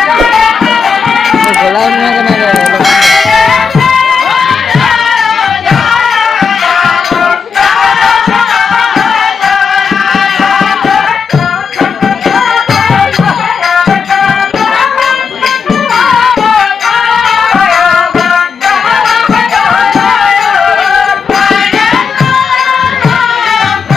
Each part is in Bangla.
Yeah.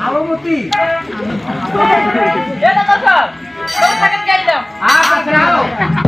নাম এটা ঘর। তোর থাকেন গাইলাম আচ্ছা যাও।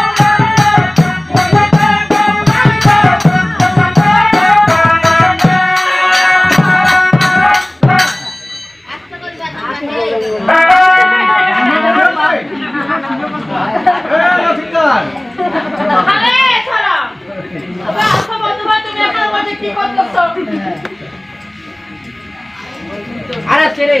হয়েছে রে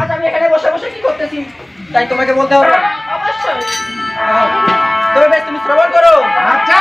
আজ আমি এখানে বসে বসে কি করতেছি? তাই তোমাকে বলতে হবে। অবশ্যই। তবে বেশ তুমি শ্রবণ করো। আচ্ছা।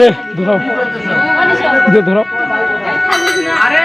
দে ধরো দে ধরো আরে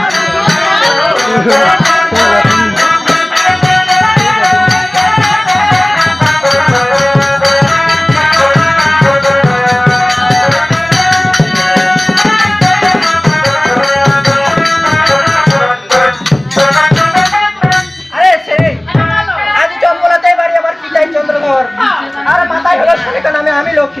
সুনিকা নামে আমি লক্ষ্মী।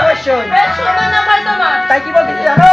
অবশ্যই। তাই কি বলতেছি জানো?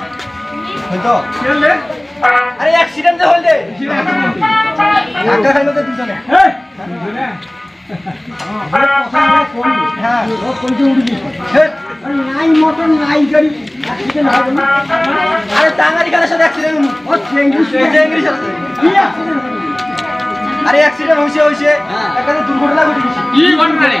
আরে অ্যাক্সিডেন্ট হইছে হইছে হ্যাঁ। একটা দুর্ঘটনা ঘটে গেছে কি ঘটনা রে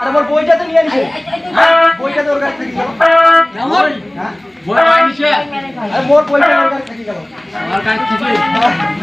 আরে মোর বইটা তো নিয়ে নিছে বইটা তো ওর কাছে থেকে গেল বই আই নিছে আরে মোর বইটা ওর কাছে থেকে গেল আমার কাছে থেকে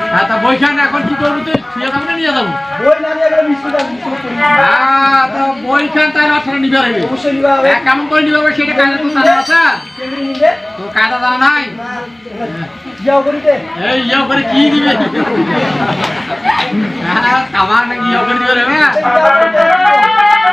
হ্যাঁ তা বইখান এখন কি করব তুই শুয়ে থাকবে নিয়ে যাব বই? না নিয়ে গেলে মিষ্টি দাম মিষ্টি হ্যাঁ তো বইখান তাই রাত্রে নিবে। হইবে অবশ্যই নিবা হবে এক কেমন করে নিবে? সেটা কায়দা তো জানা আছে তো কায়দা জানা নাই না যাও করিতে এই ইয়ে করে কি দিবে হ্যাঁ আমার নাকি ইয়ে করে দিবে রে হ্যাঁ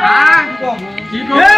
হ্যাঁ কি করবে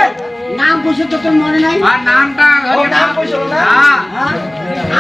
নাম কইছে তো তোর মনে নাই আর নামটা ও নাম কইছিল না হ্যাঁ হ্যাঁ?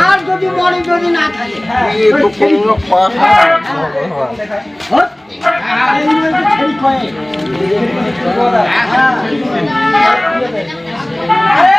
আর যদি মনে যদি না থাকে হ্যাঁ এই নিয়ে তো ছেড়ি কয়ে। হ্যাঁ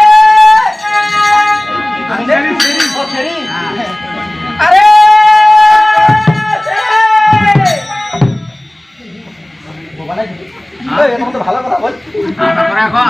আরে ভালো কথা বল এখন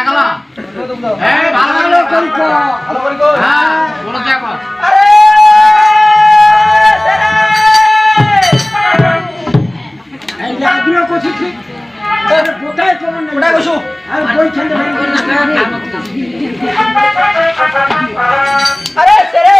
গেল ভালো। করে হ্যাঁ বলো এখন আরে এই লাগিও কইছি ঠিক। আরে সেরে।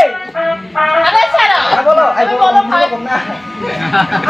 আরে হ্যাঁ বলো আই বলো বলো ভাই। না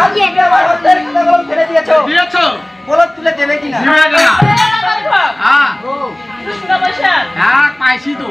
আজ তুমি আমার হস্তের কথা বলো ফেলে দিয়েছ। দিয়েছ? বলো তুলে দেবে কিনা? দিবে না। এই হ্যাঁ। কৃষ্ণ পয়সা হ্যাঁ পাইছি তো।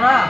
হ্যাঁ?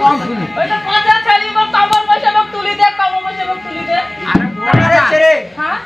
কম শুনি। ওইটা পয়সা ছাড়ি মোক কমর পয়সা মোক তুলি দে কমর পয়সা মোক তুলি দে। আরে বই আরে সেরে হ্যাঁ?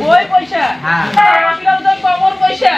বই পয়সা। হ্যাঁ। আসলে পয়সা।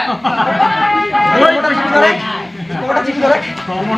বই ওটা ধরে ওটা চিপি ধরে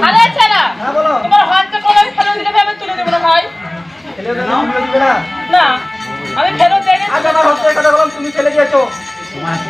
আরে ছাড়া হ্যাঁ বলো। তোমার হাতটা কলম ফেলে দিলে আমি তুলে দেবো না ভাই। ফেলে দেবে না ফেলে দিবে না। না আমি ফেরত দেখে আজ আমার হস্তের কথা বলো তুমি ফেলে দিয়েছ।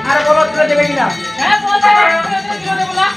আরে বলো তুলে দেবে কিনা? হ্যাঁ পয়সা তুলে দেবো না।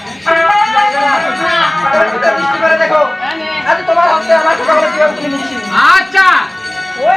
দেখো আজ তোমার হস্তে আমার কথা বলে তুমি নিয়েছি আচ্ছা। ওই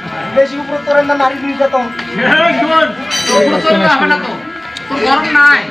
বেশি উপর করেন না নারী নির্যাতন হবে না তো। তোর গরম নাই।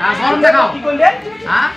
হ্যাঁ গরম দেখাও। কি করলে? হ্যাঁ?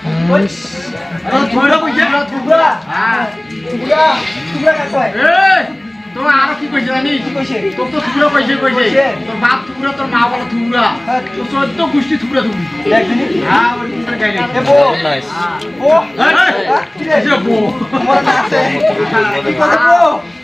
কইছে হ্যাঁ। কাট হয়। কি কইছে তোর তো থুবড়া কইছে। কইছে কইছে? তোর বাপ থুবড়া তোর মা বলে থুবড়া। হ্যাঁ। তোর চোদ্দ গোষ্ঠী থুবড়া হ্যাঁ ওই গাইলে বো বো কি বো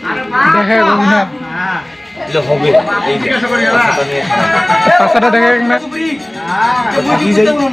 আরে বাপ, হ্যাঁ হবে। এই যে জিজ্ঞাসা করি এবার। রাস্তা নিয়ে পাশাটা দেখে না সুপুরি কে বুঝি বুঝতে বলুন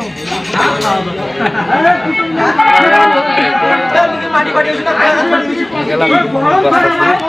মাটি পাটি হইছে না কাগজ পাটি হইছে গেলাম রাস্তা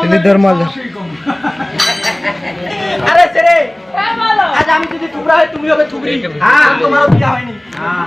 এলি ধর্মাল আরে সেরে হ্যাঁ আজ আমি যদি টুকরা হয় তুমি হবে টুকরি হ্যাঁ তোমারও বিয়া হয়নি। হ্যাঁ।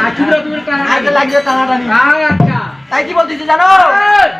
আর থুবড়া তুমি আগে লাগিয়ে টানাটানি আচ্ছা। তাই কি বলতেছি জানো?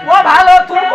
ও ভালো আজ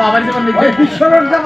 আবার যেমন লিখে বিশ্বরোড যাব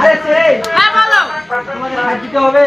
আরে সে হ্যাঁ বলো। তোমাদের খাইতে হবে?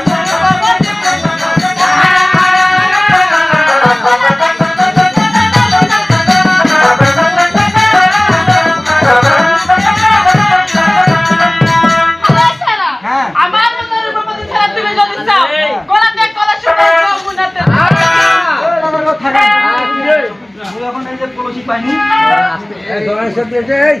সব দিয়েছে এই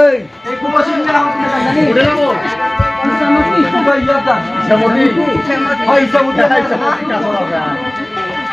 এই।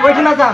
ওইখানে দাদা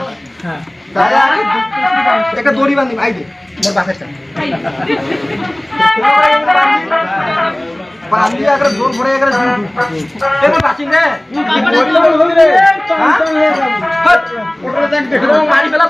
একটা দড়ি বান্ধি ভাই দে। মারি ফেলা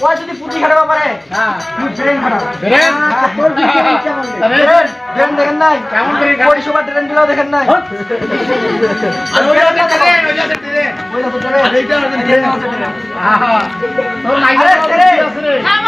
ওই যদি পারে ব্রেন ব্রেন? ব্রেন দেখেন নাই কেমন করে ট্রেনগুলো দেখেন নাই আর ওই ওই ওই এইটা আহা তোর রে হ্যাঁ।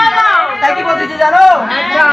তাই কি জানো আচ্ছা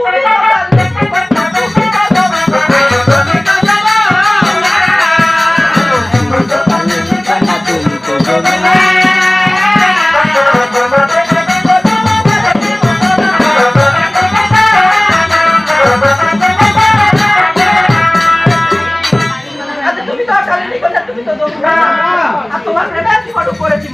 我没要看你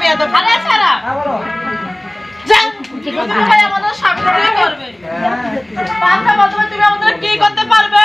অনেক কাছে বিয়ে তো আরে সারা। হ্যাঁ তুমি ভাই আমাদের সামনে করবে পাঁচটা বছর তুমি আমাদের কি করতে পারবে?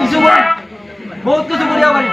কিছু বল। বহুত কিছু করিয়া পারি।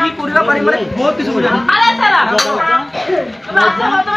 কি করিবা পারি মানে বহুত কিছু আরে আচ্ছা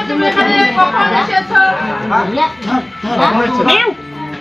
তুমি এখানে কখন এসেছ?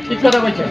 ঠিক কথা কইছে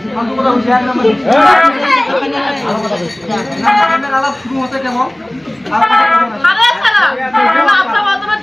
আলাপ শুরু হতে কেমন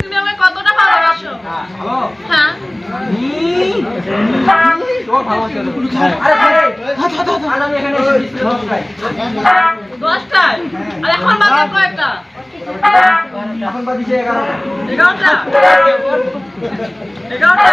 তুমি আমাকে কতটা ভালোবাসো ভালো হ্যাঁ দশটায় আর এখন বাজে কয়টা এখন বাজিছে এগারোটা এগারোটা। এগারোটা।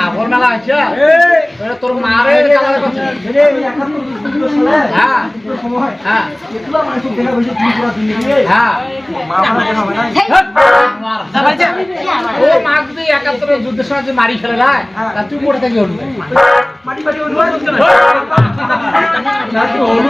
আগর মেলা আছে তোর মারে হ্যাঁ হ্যাঁ মানে হ্যাঁ না ও মাক যদি একাত্তরে যুদ্ধের সময় যে মারি ফেলে না তা তুই পড়ে থাকি হলুদ মাটি মাটি ওই নয় না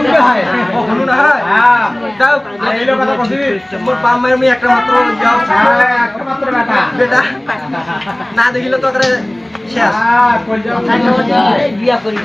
না হয় হলুদ না হয় হ্যাঁ যাও এই কথা কইছি মোর পাম মায়ের আমি একটা মাত্র যাও একটা মাত্র বেটা বেটা না দেখিলে তো করে শেষ। বিয়া করি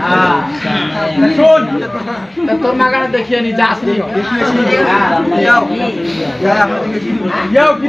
হ্যাঁ তা তোর মাগানে দেখিয়ে নি যাও। যাও কি